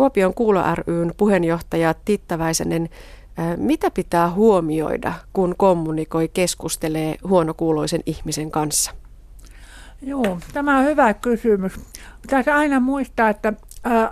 Kuopion Kuulo ryn puheenjohtaja Titta mitä pitää huomioida, kun kommunikoi, keskustelee huonokuuloisen ihmisen kanssa? Joo, tämä on hyvä kysymys. Pitäisi aina muistaa, että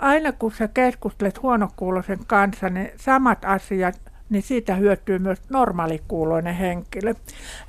aina kun sä keskustelet huonokuuloisen kanssa, niin samat asiat niin siitä hyötyy myös normaalikuuloinen henkilö.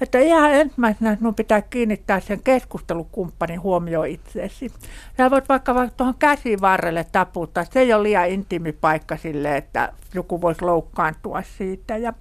Että ihan ensimmäisenä sinun pitää kiinnittää sen keskustelukumppanin huomioon itseesi. Sä voit vaikka, vaikka tuohon käsivarrelle taputtaa. Se ei ole liian intiimi paikka sille, että joku voisi loukkaantua siitä. Ja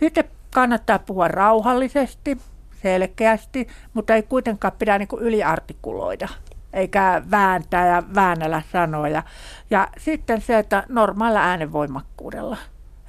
sitten kannattaa puhua rauhallisesti, selkeästi, mutta ei kuitenkaan pidä niin kuin yliartikuloida eikä vääntää ja väännellä sanoja. Ja sitten se, että normaalilla äänenvoimakkuudella.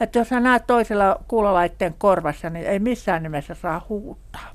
Että jos sä näet toisella kuulolaitteen korvassa, niin ei missään nimessä saa huutaa.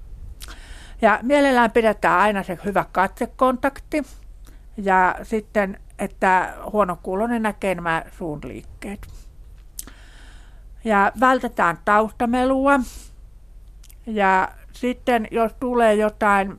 Ja mielellään pidetään aina se hyvä katsekontakti. Ja sitten, että huonokuuloinen näkee nämä suun liikkeet. Ja vältetään taustamelua. Ja sitten jos tulee jotain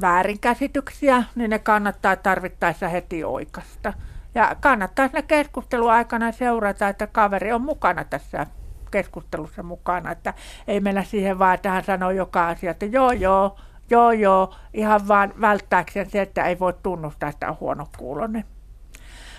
väärinkäsityksiä, niin ne kannattaa tarvittaessa heti oikasta. Ja kannattaa siinä keskustelun aikana seurata, että kaveri on mukana tässä keskustelussa mukana, että ei mennä siihen vaan, että hän sanoo joka asia, että joo joo, joo joo, ihan vaan välttääkseen se, että ei voi tunnustaa, että on huono kuulonen.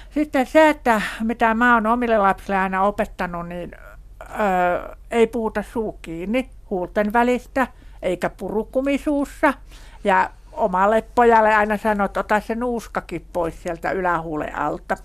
Sitten se, että mitä mä oon omille lapsille aina opettanut, niin öö, ei puhuta suu kiinni huulten välistä, eikä purukumisuussa. Ja omalle pojalle aina sanoo, että ota se nuuskakin pois sieltä ylähuulen alta.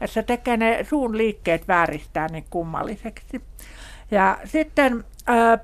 Ja se tekee ne suun liikkeet vääristää niin kummalliseksi. Ja sitten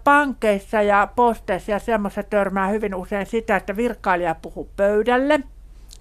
pankeissa ja posteissa ja semmoista törmää hyvin usein sitä, että virkailija puhuu pöydälle,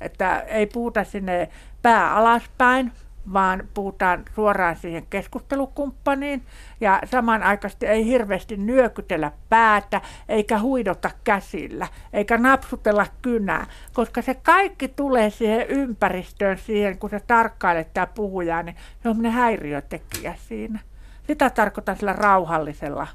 että ei puhuta sinne pää alaspäin, vaan puhutaan suoraan siihen keskustelukumppaniin ja samanaikaisesti ei hirveästi nyökytellä päätä eikä huidota käsillä eikä napsutella kynää, koska se kaikki tulee siihen ympäristöön siihen, kun sä tarkkailet tämä puhujaa, niin se on häiriötekijä siinä. Sitä tarkoitan sillä rauhallisella,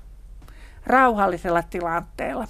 rauhallisella tilanteella.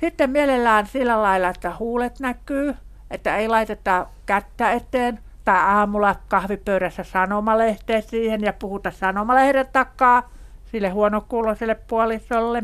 Sitten mielellään sillä lailla, että huulet näkyy, että ei laiteta kättä eteen, tai aamulla kahvipöydässä sanomalehteen siihen ja puhuta sanomalehden takaa sille huonokuuloiselle puolisolle.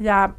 Ja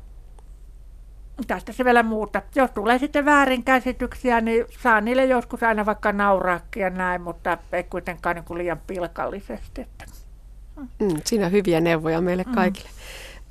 tästä se vielä muuta. Jos tulee sitten väärinkäsityksiä, niin saa niille joskus aina vaikka nauraakin ja näin, mutta ei kuitenkaan niin kuin liian pilkallisesti. Mm, siinä on hyviä neuvoja meille mm. kaikille.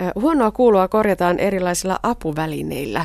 Mm. Huonoa kuulua korjataan erilaisilla apuvälineillä.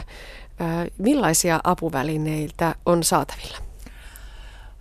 Millaisia apuvälineitä on saatavilla?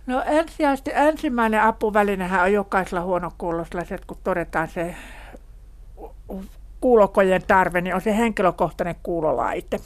No ensisijaisesti ensimmäinen apuvälinehän on jokaisella huonokuulosella se, että kun todetaan se kuulokojen tarve, niin on se henkilökohtainen kuulolaite.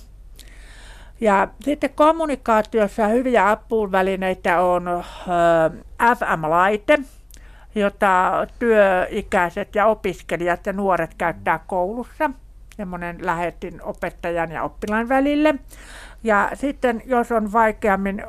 Ja sitten kommunikaatiossa hyviä apuvälineitä on FM-laite, jota työikäiset ja opiskelijat ja nuoret käyttää koulussa. Semmoinen lähetin opettajan ja oppilaan välille. Ja sitten jos on vaikeammin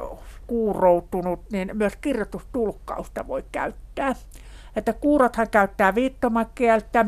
kuuroutunut, niin myös kirjoitustulkkausta voi käyttää. Että kuurothan käyttää viittomakieltä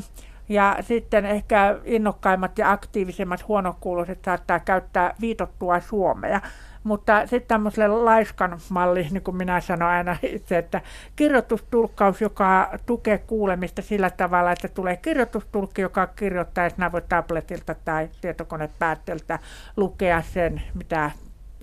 ja sitten ehkä innokkaimmat ja aktiivisemmat huonokuuloiset saattaa käyttää viitottua suomea. Mutta sitten tämmöiselle laiskan malli, niin kuin minä sanon aina itse, että kirjoitustulkkaus, joka tukee kuulemista sillä tavalla, että tulee kirjoitustulkki, joka kirjoittaa, ja sinä voi tabletilta tai tietokonepäätteeltä lukea sen, mitä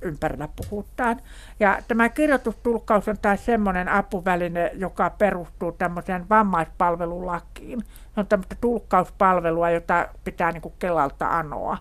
ympärillä puhutaan. Ja tämä kirjoitustulkkaus on taas semmoinen apuväline, joka perustuu tämmöiseen vammaispalvelulakiin. Se on tämmöistä tulkkauspalvelua, jota pitää niin kuin Kelalta anoa.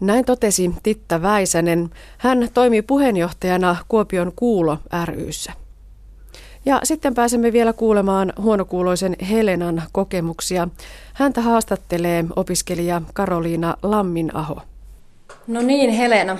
Näin totesi Titta Väisänen. Hän toimii puheenjohtajana Kuopion Kuulo ryssä. Ja sitten pääsemme vielä kuulemaan huonokuuloisen Helenan kokemuksia. Häntä haastattelee opiskelija Karoliina Lamminaho. No niin, Helena.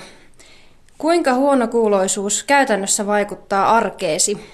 Kuinka huonokuuloisuus käytännössä vaikuttaa arkeesi?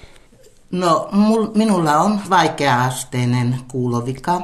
No, mul, minulla on vaikea-asteinen kuulovika,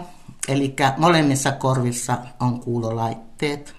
eli molemmissa korvissa on kuulolaitteet.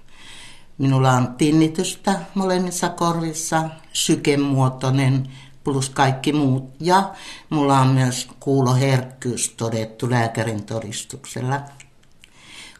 Minulla on tinnitystä molemmissa korvissa, sykemuotoinen plus kaikki muut. Ja mulla on myös kuuloherkkyys todettu lääkärin todistuksella.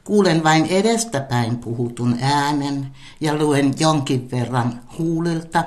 Kuulen vain edestäpäin puhutun äänen ja luen jonkin verran huulilta.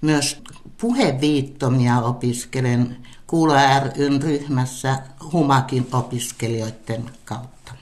Myös puheviittomia opiskelen Kuulo ryn ryhmässä Humakin opiskelijoiden kautta.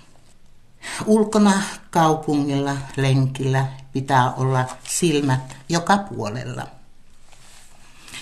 Ulkona kaupungilla, lenkillä pitää olla silmät joka puolella.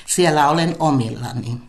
Siellä olen omillani.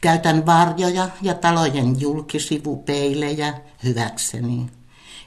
Käytän varjoja ja talojen julkisivupeilejä hyväkseni.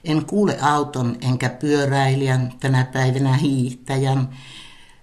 En kuule auton enkä pyöräilijän, tänä päivänä hiihtäjän,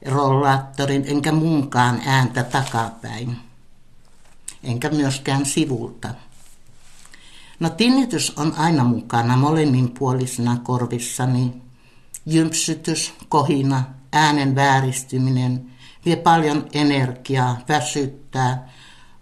rollaattorin enkä muunkaan ääntä takapäin. Enkä myöskään sivulta. No tinnitys on aina mukana molemminpuolisena korvissani. Jympsytys, kohina, äänen vääristyminen vie paljon energiaa, väsyttää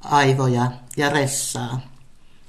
aivoja ja ressaa.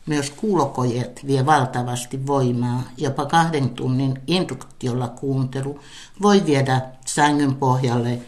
Myös kuulokojet vie valtavasti voimaa. Jopa kahden tunnin induktiolla kuuntelu voi viedä sängyn pohjalle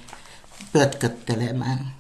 pötköttelemään.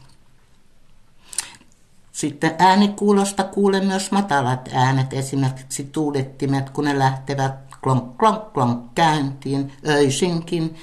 Sitten äänikuulosta kuulen myös matalat äänet, esimerkiksi tuulettimet, kun ne lähtevät klonk, klonk, klonk käyntiin öisinkin.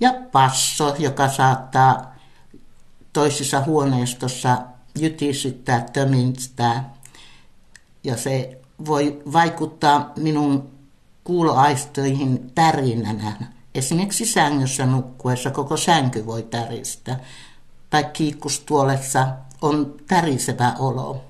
Ja passo, joka saattaa toisissa huoneistossa jytisyttää, töminstää. Ja se voi vaikuttaa minun kuuloaistoihin tärinänä. Esimerkiksi sängyssä nukkuessa koko sänky voi täristä. Tai kiikkustuolessa on tärisevä olo.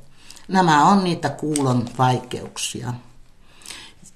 Nämä on niitä kuulon vaikeuksia.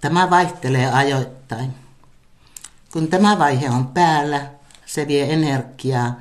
Tämä vaihtelee ajoittain. Kun tämä vaihe on päällä, se vie energiaa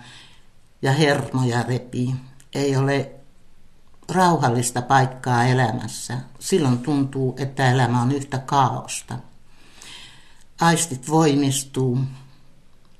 ja hermoja repii. Ei ole rauhallista paikkaa elämässä. Silloin tuntuu, että elämä on yhtä kaaosta. Aistit voimistuu,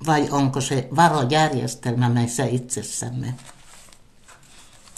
vai onko se varojärjestelmä meissä itsessämme?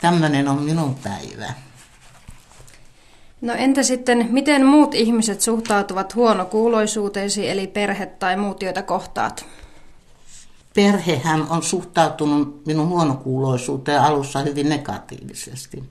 Tämmöinen on minun päivä. No entä sitten, miten muut ihmiset suhtautuvat huonokuuloisuuteesi, eli perhe tai muut, joita kohtaat? Perhehän on suhtautunut minun huonokuuloisuuteen alussa hyvin negatiivisesti,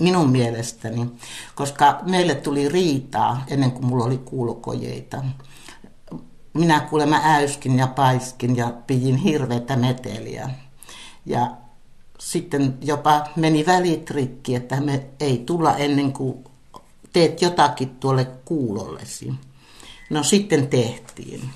minun mielestäni, koska meille tuli riitaa ennen kuin mulla oli kuulokojeita. Minä kuulemma äyskin ja paiskin ja pidin hirveätä meteliä. Ja sitten jopa meni välit rikki, että me ei tulla ennen kuin teet jotakin tuolle kuulollesi. No sitten tehtiin.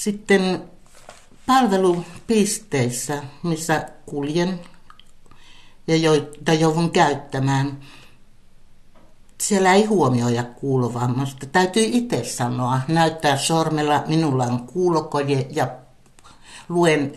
Sitten palvelupisteissä, missä kuljen ja joita joudun käyttämään, siellä ei huomioida kuulovammasta. Täytyy itse sanoa, näyttää sormella, minulla on kuulokoje ja luen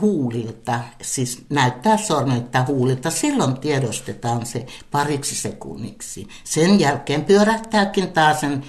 huulilta, siis näyttää sormelta huulilta, silloin tiedostetaan se pariksi sekunniksi. Sen jälkeen pyörähtääkin taas sen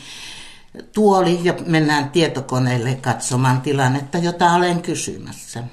tuoli ja mennään tietokoneelle katsomaan tilannetta, jota olen kysymässä.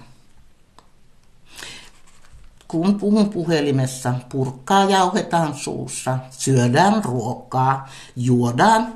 Kun puhun puhelimessa, purkkaa jauhetaan suussa, syödään ruokaa, juodaan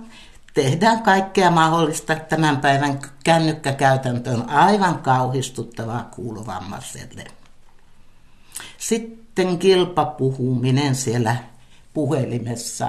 tehdään kaikkea mahdollista. Tämän päivän kännykkäkäytäntö on aivan kauhistuttavaa kuulovammaiselle. Sitten kilpapuhuminen siellä puhelimessa.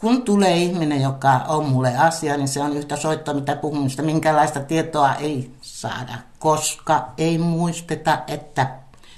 Kun tulee ihminen, joka on mulle asia, niin se on yhtä soittoa mitä puhumista. Minkälaista tietoa ei saada, koska ei muisteta, että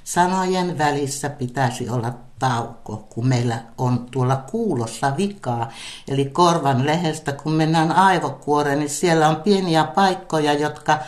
sanojen välissä pitäisi olla tauko, kun meillä on tuolla kuulossa vikaa. Eli korvan lehestä, kun mennään aivokuoreen, niin siellä on pieniä paikkoja, jotka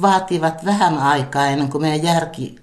vaativat vähän aikaa ennen kuin meidän järki,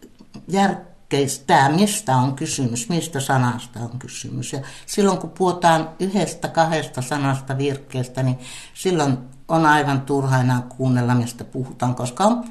järkeistää, mistä on kysymys, mistä sanasta on kysymys. Ja silloin kun puhutaan yhdestä, kahdesta sanasta virkkeestä, niin silloin on aivan turha enää kuunnella, mistä puhutaan, koska on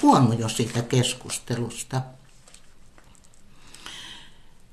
puhunut jo siitä keskustelusta.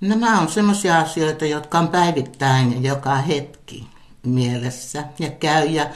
Nämä on sellaisia asioita, jotka on päivittäin joka hetki mielessä ja käy ja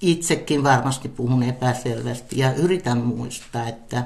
itsekin varmasti puhun epäselvästi ja yritän muistaa, että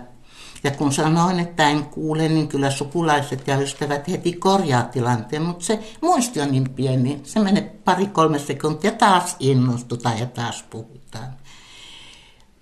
ja kun sanoin, että en kuule, niin kyllä sukulaiset ja ystävät heti korjaa tilanteen, mutta se muisti on niin pieni, se menee pari-kolme sekuntia, taas innostutaan ja taas puhutaan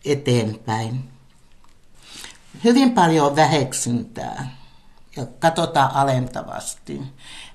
eteenpäin. Hyvin paljon väheksyntää ja katsotaan alentavasti.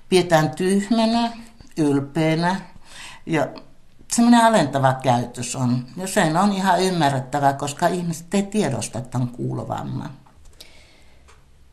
Pidetään tyhmänä, ylpeänä ja semmoinen alentava käytös on. Ja sen on ihan ymmärrettävä, koska ihmiset ei tiedosta, että on kuulovamma.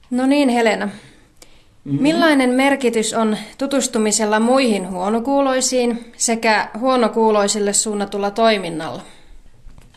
No niin, Helena. Mm-hmm. Millainen merkitys on tutustumisella muihin huonokuuloisiin sekä huonokuuloisille suunnatulla toiminnalla?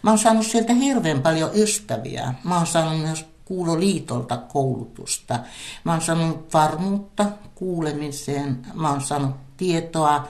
Mä oon saanut sieltä hirveän paljon ystäviä. Mä oon saanut myös Kuuloliitolta koulutusta. Mä oon saanut varmuutta kuulemiseen. Mä oon saanut tietoa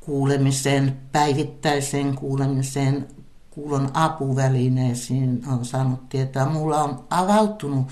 kuulemiseen, päivittäiseen kuulemiseen, kuulon apuvälineisiin on saanut tietoa. Mulla on avautunut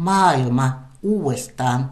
maailma uudestaan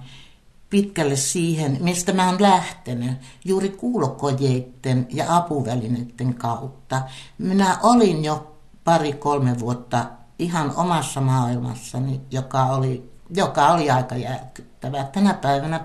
pitkälle siihen, mistä mä oon lähtenyt, juuri kuulokojeiden ja apuvälineiden kautta. Minä olin jo pari-kolme vuotta ihan omassa maailmassani, joka oli, joka oli aika järkyttävä. Tänä päivänä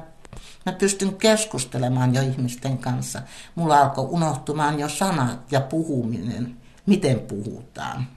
mä pystyn keskustelemaan jo ihmisten kanssa. Mulla alkoi unohtumaan jo sanat ja puhuminen, miten puhutaan.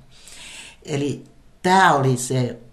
Eli tämä oli se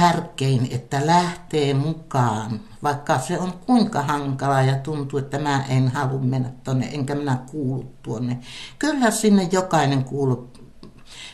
tärkein, että lähtee mukaan, vaikka se on kuinka hankalaa ja tuntuu, että mä en halua mennä tuonne, enkä minä kuulu tuonne. Kyllä sinne jokainen kuulu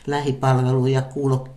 lähipalvelu ja kuulu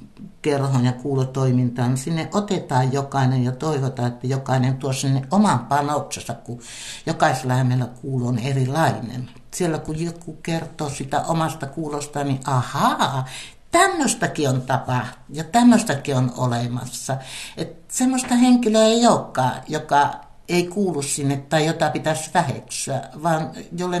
kerhon ja kuulotoimintaan, sinne otetaan jokainen ja toivotaan, että jokainen tuo sinne oman panoksensa, kun jokaisella meillä kuulo on erilainen. Siellä kun joku kertoo sitä omasta kuulosta, niin ahaa, tämmöistäkin on tapa ja tämmöistäkin on olemassa. Että semmoista henkilöä ei olekaan, joka ei kuulu sinne tai jota pitäisi väheksyä, vaan jolle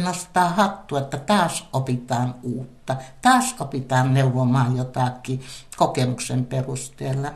nostaa hattua, että taas opitaan uutta, taas opitaan neuvomaan jotakin kokemuksen perusteella.